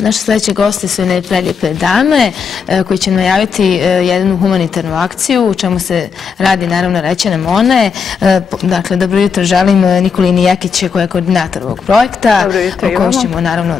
Naše sledeće goste su jedne preljepe dame e, koji će najaviti e, jednu humanitarnu akciju u čemu se radi naravno reće nam one. E, dakle, dobro jutro želim Nikolini Jekić koja je koordinator ovog projekta. Dobro jutro i vama. ćemo naravno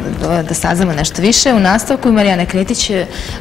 da saznamo nešto više. U nastavku i Marijana Kretić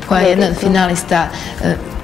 koja je jedna od finalista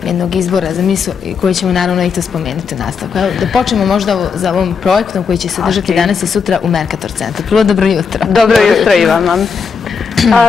jednog izbora za misu koji ćemo naravno i to spomenuti u nastavku. Da počnemo možda za ovom projektom koji će se držati danas i sutra u Mercator centru. Prvo, dobro jutro. Dobro jutro i vama.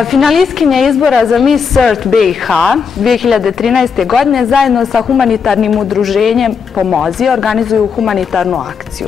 Finalistkinja izbora za Miss CERT BiH 2013. godine zajedno sa humanitarnim udruženjem Pomozi organizuju humanitarnu akciju.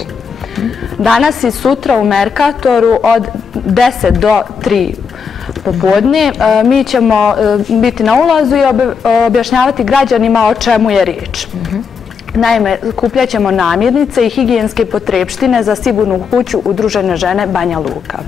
Danas i sutra u Merkatoru od 10 do 3 popodne mi ćemo e, biti na ulazu i e, objašnjavati građanima o čemu je riječ. Naime, kupljat ćemo namirnice i higijenske potrebštine za sigurnu kuću udružene žene Banja Luka.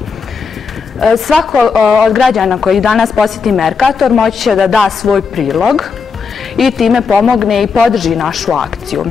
E, svako e, od građana koji danas posjeti Merkator moći će da da svoj prilog i time pomogne i podrži našu akciju.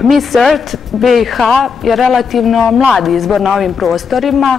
Miss Earth BiH je relativno mladi izbor na ovim prostorima,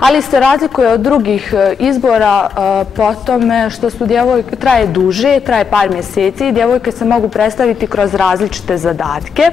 ali se razlikuje od drugih e, izbora po tome što su djevojke, traje duže, traje par mjeseci i djevojke se mogu predstaviti kroz različite zadatke.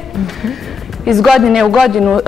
Iz godine u godinu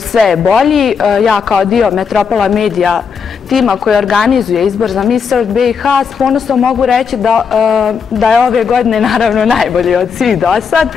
sve je bolji. Ja kao dio Metropola Medija tima koji organizuje izbor za Miss Earth BiH s ponosom mogu reći da, e, da je ove godine naravno najbolji od svih do sad.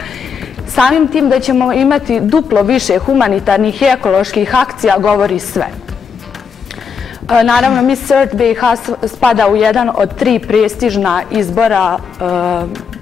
Samim tim da ćemo imati duplo više humanitarnih i ekoloških akcija govori sve. E, naravno, Miss Earth BiH spada u jedan od tri prestižna izbora,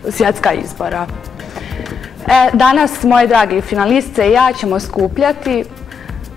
e, svjetska izbora. E, danas, moje dragi finaliste i ja ćemo skupljati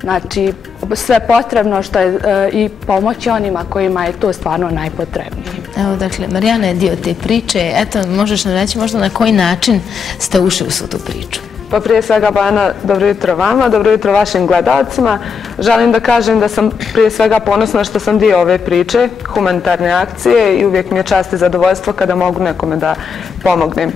znači sve potrebno što je e, i pomoći onima kojima je to stvarno najpotrebnije. Evo, dakle, Marijana je dio te priče. Eto, možeš nam reći možda na koji način ste ušli u svu tu priču? Pa prije svega, Bojana, dobro jutro vama, dobro jutro vašim gledalcima. Želim da kažem da sam prije svega ponosna što sam dio ove priče, humanitarne akcije i uvijek mi je čast i zadovoljstvo kada mogu nekome da pomognem.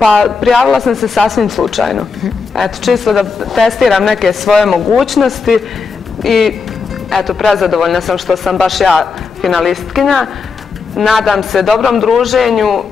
Pa prijavila sam se sasvim slučajno. Eto, čisto da testiram neke svoje mogućnosti i eto, prezadovoljna sam što sam baš ja finalistkinja. Nadam se dobrom druženju,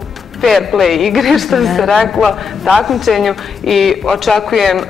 fair play igri, što bi se reklo, takmičenju i očekujem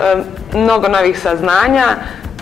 mnogo novih saznanja,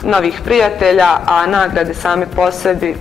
novih prijatelja, a nagrade same po sebi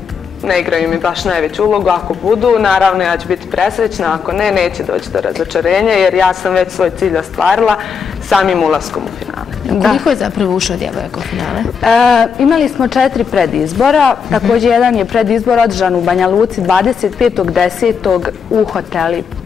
ne igraju mi baš najveću ulogu. Ako budu, naravno ja ću biti presrećna, ako ne, neće doći do razočarenja, jer ja sam već svoj cilj ostvarila samim ulaskom u finale. Koliko je zapravo ušao djevojak u finale? E, imali smo četiri predizbora. Također jedan je predizbor održan u Banja Luci 25.10. u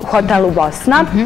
hotelu Bosna. Mhm.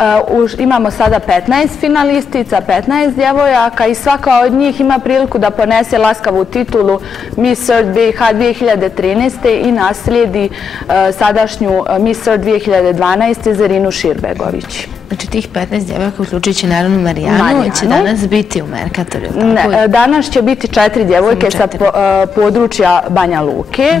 E, imamo sada 15 finalistica, 15 djevojaka i svaka od njih ima priliku da ponese laskavu titulu Miss Earth BiH 2013. i naslijedi eh, sadašnju eh, Miss Earth 2012. Zerinu Širbegović. Znači tih 15 djevojaka, uključujući naravno Marijanu, će danas biti u Merkatoru. Ne, danas će biti četiri djevojke sa e, područja Banja Luke,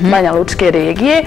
mhm. Banja Lučke regije,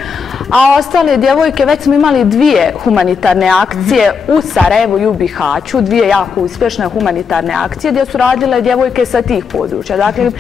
a ostale djevojke, već smo imali dvije humanitarne akcije u Sarajevu i u Bihaću, dvije jako uspješne humanitarne akcije gdje su radile djevojke sa tih područja. Dakle,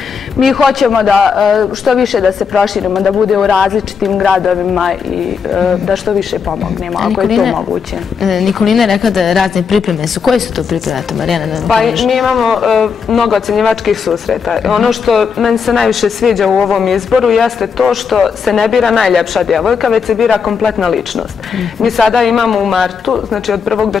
mi hoćemo da e, što više da se proširimo, da bude u različitim gradovima i e, da što više pomognemo, ako je to moguće. Nikolina je rekla da razne pripreme su. Koje su to pripreme, to Marijana? Pa mi imamo e, mnogo ocenjivačkih susreta. Ono što meni se najviše sviđa u ovom izboru jeste to što se ne bira najljepša djevojka, već se bira kompletna ličnost. Mi sada imamo u martu, znači od prvog do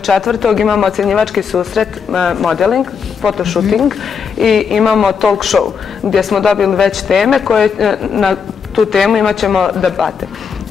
četvrtog, imamo ocenjivački susret e, modeling, photoshooting i imamo talk show gdje smo dobili već teme koje e, na tu temu imat ćemo debate.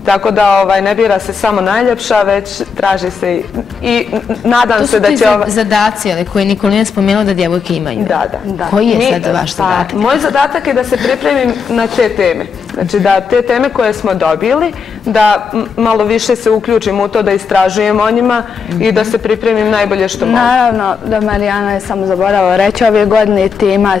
Tako da ovaj, ne bira se samo najljepša, već traži se i nadam se da će... To su ti zadaci koje Nikolina spomenula da djevojke imaju. Da, da. Koji je sad vaš pa, zadatak? Moj zadatak je da se pripremim na te teme. Znači da te teme koje smo dobili, da malo više se uključim u to da istražujem o njima i da se pripremim najbolje što mogu. Naravno, da Marijana je samo zaboravila reći, ove godine tema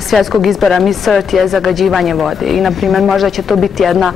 svjetskog izbora Miss Earth je zagađivanje vode. I, na primjer, možda će to biti jedna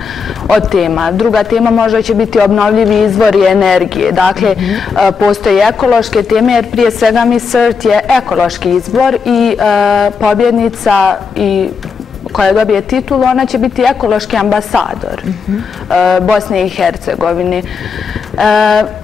od tema. Druga tema možda će biti obnovljivi izvori energije. Dakle, mhm. e, postoje ekološke teme, jer prije svega Miss Earth je ekološki izbor i e, pobjednica i koja dobije titulu, ona će biti ekološki ambasador e, Bosne i Hercegovine. E,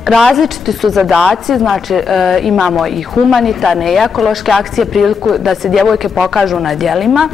različiti su zadaci, znači e, imamo i humanitarne i ekološke akcije, priliku da se djevojke pokažu na dijelima,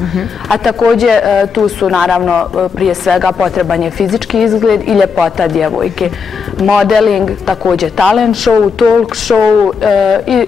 a također tu su naravno prije svega potreban je fizički izgled i ljepota djevojke. Modeling, također talent show, talk show i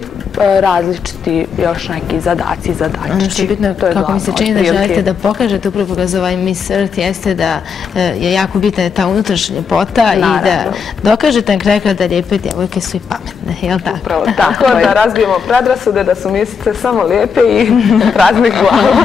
različiti još neki zadaci i zadački. Ono što je bitno, kako mi se čini da želite da pokažete upravo kroz ovaj Miss Earth, jeste da e, je jako bitna ta unutrašnja ljepota i da dokažete na kraju da lijepe djevojke su i pametne, je li tako? Upravo tako, da razbijemo predrasude, da su misice samo lijepe i praznih glava.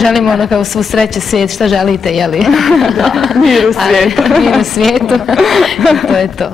Želimo ono kao svu sreće svijet, šta želite, je li? Da, mir u svijetu. Mir u svijetu, to je to.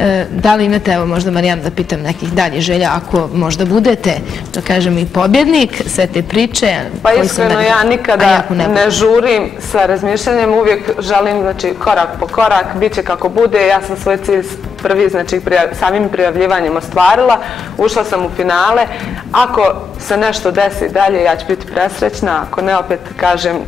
E, da li imate, evo možda Marijan da pitam nekih dalje želja, ako možda budete, da kažem, i pobjednik sve te priče. Pa iskreno, ja nikada ne žurim sa razmišljanjem, uvijek želim znači, korak po korak, bit će kako bude, ja sam svoj cilj prvi, znači samim prijavljivanjem ostvarila, ušla sam u finale, ako se nešto desi dalje, ja ću biti presrećna, ako ne, opet kažem,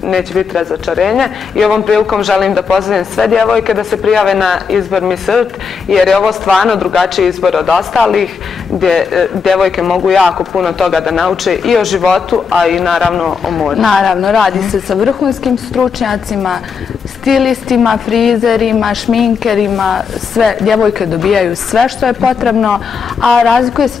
neće biti razočarenje i ovom prilikom želim da pozivim sve djevojke da se prijave na izbor Miss Earth, jer je ovo stvarno drugačiji izbor od ostalih, gdje e, djevojke mogu jako puno toga da nauče i o životu, a i naravno o moru. Naravno, radi se sa vrhunskim stručnjacima, stilistima, frizerima, šminkerima, sve, djevojke dobijaju sve što je potrebno, a razlikuje se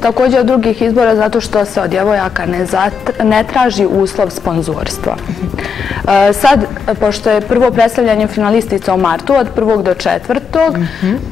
također od drugih izbora zato što se od djevojaka ne traži uslov sponzorstva. E, sad, pošto je prvo predstavljanje finalistica u martu od prvog do četvrtog,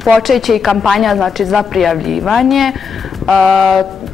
počeće i kampanja znači, za prijavljivanje.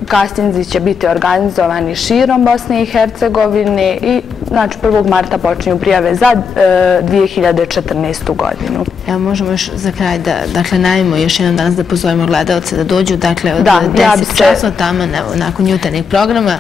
Kastinzi će biti organizovani širom Bosne i Hercegovine i znači 1. marta počinju prijave za 2014. E, godinu. Evo možemo još za kraj da dakle, najmo još jedan danas da pozovemo gledalce da dođu dakle od 10 časova tamo nakon jutarnjeg programa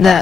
da,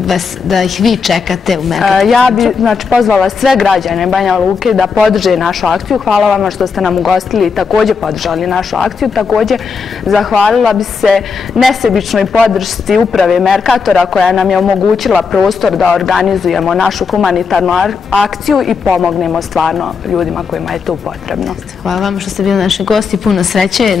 vas, da ih vi čekate u Merkatu Ja bih znači, pozvala sve građane Banja Luke da podrže našu akciju. Hvala vam što ste nam ugostili i također podržali našu akciju. Također zahvalila bi se nesebičnoj podršci uprave Merkatora koja nam je omogućila prostor da organizujemo našu humanitarnu akciju i pomognemo stvarno ljudima kojima je to potrebno. Hvala vam što ste bili naši gosti. Puno sreće i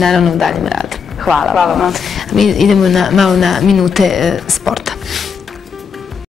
naravno u daljem radu. Hvala, Hvala vam. Mi idemo na, malo na minute e, sporta.